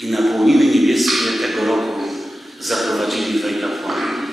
I na połoniny niebieskie tego roku zaprowadzili dwaj kapłani.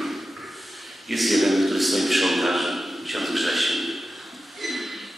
Jest jeden, który stoi przy ołtarzu, ksiądz Grzesiu.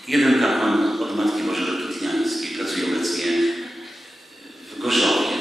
Jeden kapłan od Matki Bożej Rokitniańskiej pracuje obecnie w Gorzowie,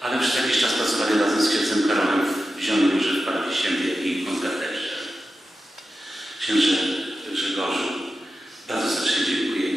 ale przez jakiś czas pracowali razem z księdzem Karolem w Zielonej Górze w parafii świętej i konkaterze. Księże Grzegorzu, bardzo serdecznie dziękuję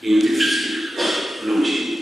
w imieniu tych wszystkich ludzi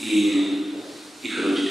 i ich rodzin,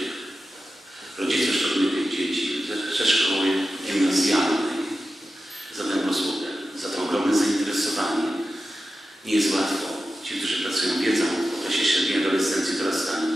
rodziców szczególnie tych dzieci ze, ze szkoły gimnazjalnej za tę posługę, za to ogromne zainteresowanie. Nie jest łatwo. Pracują, wiedzą w okresie średniej adolescencji dorastania,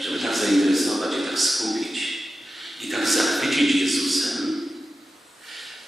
żeby tak zainteresować i tak skupić i tak zachwycić Jezusem.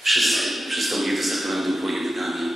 Wszyscy przystąpili do sakramentu pojednania,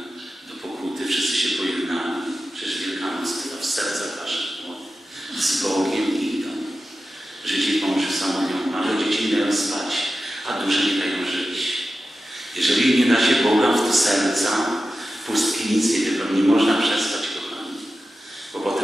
do pokuty, wszyscy się pojednali. Przecież Wielkanoc w serca każdego. Z Bogiem idą. Żydzi mąży samotnią, małe dzieci nie dają spać, a duże nie dają żyć. Jeżeli nie da się Boga w to serca, pustki nic nie wybrą. Nie można przestać,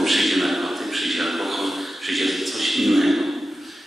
przyjdzie narkotyk, przyjdzie alkohol, przyjdzie coś innego,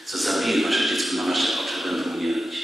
co zabije wasze dziecko na waszych oczach, będą umierać.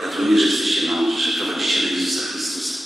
Gratuluję, że jesteście mądrzy, że prowadzicie do Jezusa Chrystusa.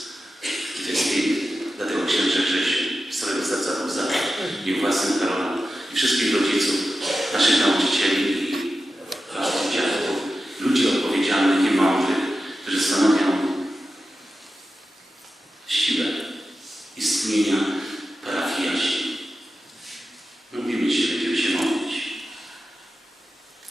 I to jest piękne. Dlatego księże Grzesiu, z całego serca Wam za i własnym Karolem i wszystkich rodziców, naszych nauczycieli i waszych dziadków, ludzi odpowiedzialnych i mądrych, którzy stanowią siłę istnienia parafii Jasi. Mówimy dzisiaj, będziemy się modlić.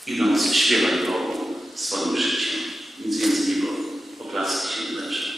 Idąc, śpiewaj Bogu swoim życiem. Nic więcej nie było. Oklaski się leży.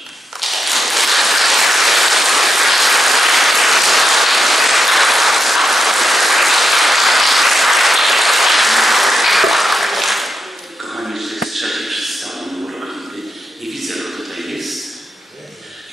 Kochani, jeszcze jest trzeci przystanek urokliwy. Nie widzę go tutaj jest.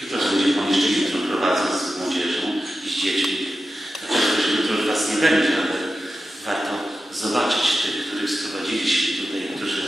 Jutro będzie Pan jeszcze jutro prowadząc z młodzieżą i z dziećmi. Dlatego, że będzie, ale warto zobaczyć tych, których sprowadziliśmy tutaj, którzy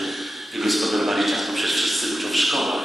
wygospodarowali czas, bo przecież wszyscy uczą w szkołach.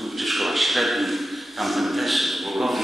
On uczy w szkołach średnich, tamten też, w Głogowie.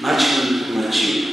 Marcin Marcin.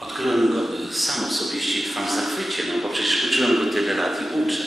Odkryłem go sam osobiście i trwam w zachwycie, no bo przecież uczyłem go tyle lat i uczę.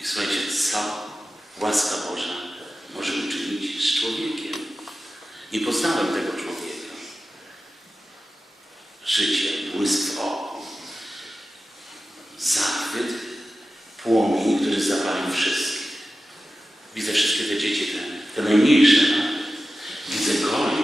I słuchajcie, co łaska Boża może uczynić z człowiekiem. Nie poznałem tego człowieka. Życie, błysk w oku, zachwyt, płomień, który zapalił wszystkich. Widzę wszystkie te dzieci, te, te najmniejsze nawet. Widzę goli.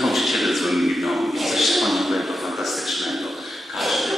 Nauczyciele dzwonili do mnie. Coś wspaniałego, fantastycznego. Każdy.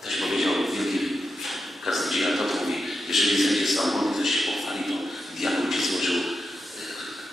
Ktoś powiedział w wielkim kastydzie, a to mówi, jeżeli zejdzie z tobą, ktoś się pochwali, to diabeł ci złożył e,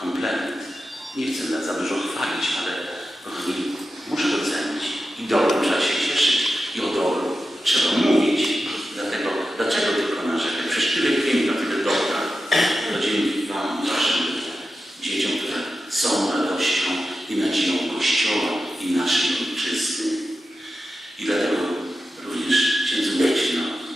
komplement. Nie chcę za dużo chwalić, ale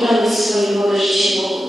i oddałeś swoje młode życie Bogu.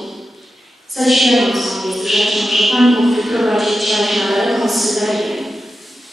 Zaś wiadomą jest rzeczą, że Pan Bóg wyprowadził Cię na daleką Syberię,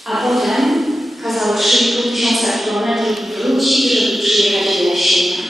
a potem 3,5 tysiąca kilometrów wróci, żeby przyjechać do Jasienia.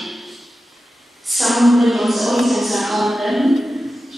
Sam będąc ojcem zakonnym,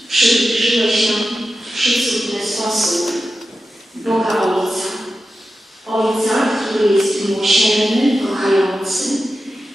przybliżyłeś nam w przyczudny sposób Boga Ojca. Ojca, który jest miłosierny, kochający,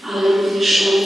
ale również Ojca,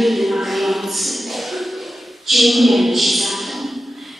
wymagający. Dziękujemy Ci za to.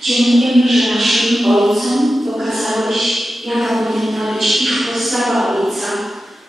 Dziękujemy, że naszym ojcom pokazałeś, jaka powinna być ich postawa ojca,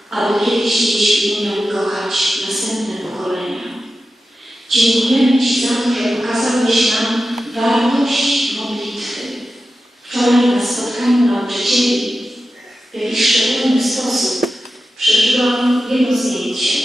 aby kiedyś dzieci umiał kochać następne pokolenia. Dziękujemy Ci za to, że pokazałeś nam wartość modlitwy. Wczoraj na spotkaniu nauczycieli w jakiś szczególny sposób przeżyłam jedno zdjęcie.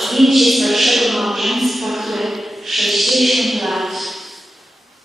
Zdjęcie starszego małżeństwa, które 60 lat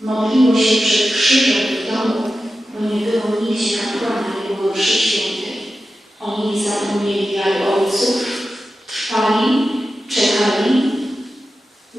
modliło się przed krzyżem w domu, bo nie było nigdzie kapłana, nie było mszy świętej. Oni nie zapomnieli wiary ojców, trwali, czekali,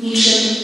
niczym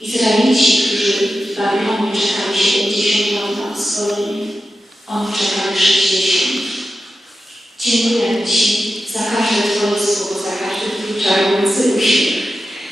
Izraelici, którzy w Babilonie czekali 70 lat na. Oni czekali 60. Dziękujemy Ci za każde Twoje słowo, za każdy Twój czarujący uśmiech.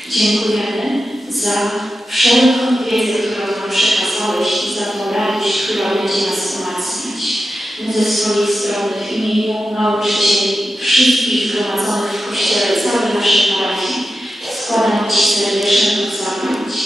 Dziękujemy za wszelką wiedzę, którą nam przekazałeś i za tą radość, która będzie nas umacniać. My ze swojej strony w imieniu nauczycieli, wszystkich zgromadzonych w Kościele, całej naszej parafii, składam Ci serdeczną zapowiedź.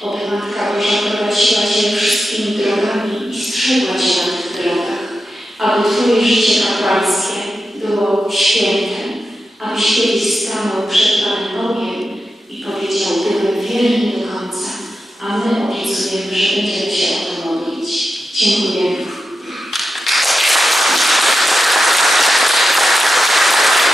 Oby Matka Boża prowadziła Cię wszystkimi drogami i strzegła Cię na tych drogach, aby Twoje życie kapłańskie było świętem,